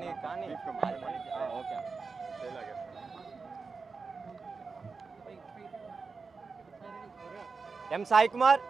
కానీ కానీ. Okay. M Sai Kumar?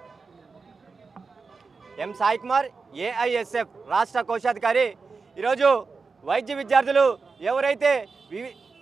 M Sai Kumar? AISF రాష్ట్ర కోశాధికారి. ఈరోజు వైద్య విద్యార్థులు ఎవరైతే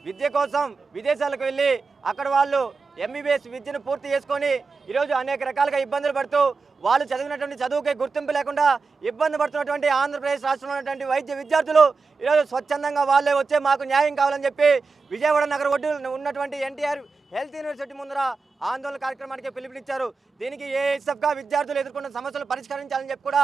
విద్య కోసం విదేశాలకు వెళ్ళి అక్కడ వాళ్ళు ఎంబీబీఎస్ విద్యను పూర్తి చేసుకొని ఈరోజు అనేక రకాలుగా ఇబ్బందులు పడుతూ వాళ్ళు చదివినటువంటి చదువుకే గుర్తింపు లేకుండా ఇబ్బంది పడుతున్నటువంటి ఆంధ్రప్రదేశ్ రాష్ట్రంలో ఉన్నటువంటి వైద్య విద్యార్థులు ఈరోజు స్వచ్ఛందంగా వాళ్ళే వచ్చే మాకు న్యాయం కావాలని చెప్పి విజయవాడ నగర ఒడ్డు ఉన్నటువంటి ఎన్టీఆర్ హెల్త్ యూనివర్సిటీ ముందర ఆందోళన కార్యక్రమానికి పిలుపునిచ్చారు. దీనికి ఏఎస్ఎఫ్గా విద్యార్థులు ఎదుర్కొన్న సమస్యలు పరిష్కరించాలని చెప్పి కూడా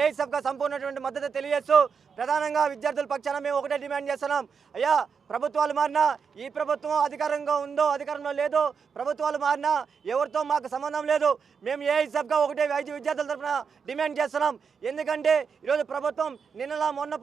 ఏఎస్ఎఫ్గా సంపూర్ణటువంటి మద్దతు తెలియజేస్తూ ప్రధానంగా విద్యార్థుల పక్షాన మేము ఒకటే డిమాండ్ చేస్తున్నాం. అయ్యా ప్రభుత్వాలు మారినా ఈ ప్రభుత్వం అధికారంగా ఉందో అధికారంలో లేదో ప్రభుత్వాలు మారినా ఎవరితో మాకు సంబంధం లేదు. మేము ఏఎస్ఎఫ్గా ఒకటే కాలేజీ విద్యార్థుల తరఫున డిమాండ్ చేస్తున్నాం. ఎందుకంటే ఈరోజు ప్రభుత్వం నిన్నలా మొన్న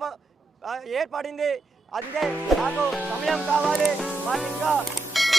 ఏర్పడింది. అందుకే మాకు సమయం కావాలి. మాకు ఇంకా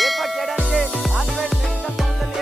ఏర్పాటు చేయడానికి ఆంధ్రప్రదేశ్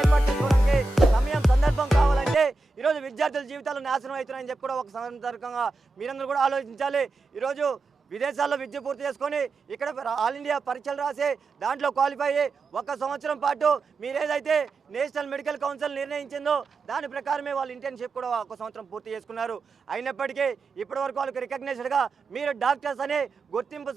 ఏర్పాటు చేసుకోవడానికి సమయం సందర్భం కావాలంటే ఈరోజు విద్యార్థుల జీవితాలు నాశనం అవుతున్నాయని చెప్పి కూడా ఒక సందర్భంగా మీరందరూ కూడా ఆలోచించాలి. ఈరోజు విదేశాల్లో విద్య పూర్తి చేసుకొని ఇక్కడ ఆల్ ఇండియా పరీక్షలు రాసి దాంట్లో క్వాలిఫై అయ్యి ఒక సంవత్సరం పాటు మీరేదైతే నేషనల్ మెడికల్ కౌన్సిల్ నిర్ణయించిందో దాని ప్రకారమే వాళ్ళు ఇంటర్న్షిప్ కూడా ఒక సంవత్సరం పూర్తి చేసుకున్నారు. అయినప్పటికీ ఇప్పటివరకు వాళ్ళకి రికగ్నైజ్డ్గా మీరు డాక్టర్స్ అనే గుర్తింపు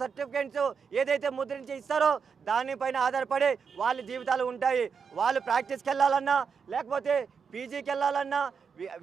సర్టిఫికేట్స్ ఏదైతే ముద్రించి ఇస్తారో దానిపైన ఆధారపడి వాళ్ళ జీవితాలు ఉంటాయి. వాళ్ళు ప్రాక్టీస్కి వెళ్ళాలన్నా లేకపోతే పీజీకి వెళ్ళాలన్నా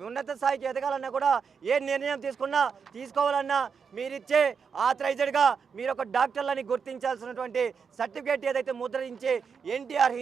ఉన్నత స్థాయికి ఎదగాలన్నా కూడా ఏ నిర్ణయం తీసుకున్నా తీసుకోవాలన్నా మీరిచ్చే ఆథరైజ్డ్గా మీరు ఒక డాక్టర్లని గుర్తించాల్సినటువంటి సర్టిఫికేట్ ఏదైతే ముద్రించి ఎన్టీఆర్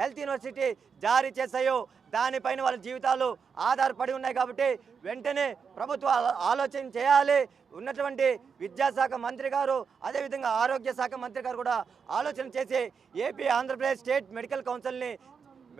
హెల్త్ యూనివర్సిటీ జారీ చేశాయో దానిపైన వాళ్ళ జీవితాలు ఆధారపడి ఉన్నాయి కాబట్టి వెంటనే ప్రభుత్వ ఆలోచన చేయాలి. ఉన్నటువంటి విద్యాశాఖ మంత్రి గారు అదేవిధంగా ఆరోగ్య శాఖ మంత్రి గారు కూడా ఆలోచన చేసి A P Andhra Pradesh state medical కౌన్సిల్ని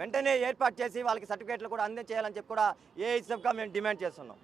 వెంటనే ఏర్పాటు చేసి వాళ్ళకి సర్టిఫికేట్లు కూడా అందించేయాలని చెప్పి కూడా ఏఐసెఫ్గా మేము డిమాండ్ చేస్తున్నాం.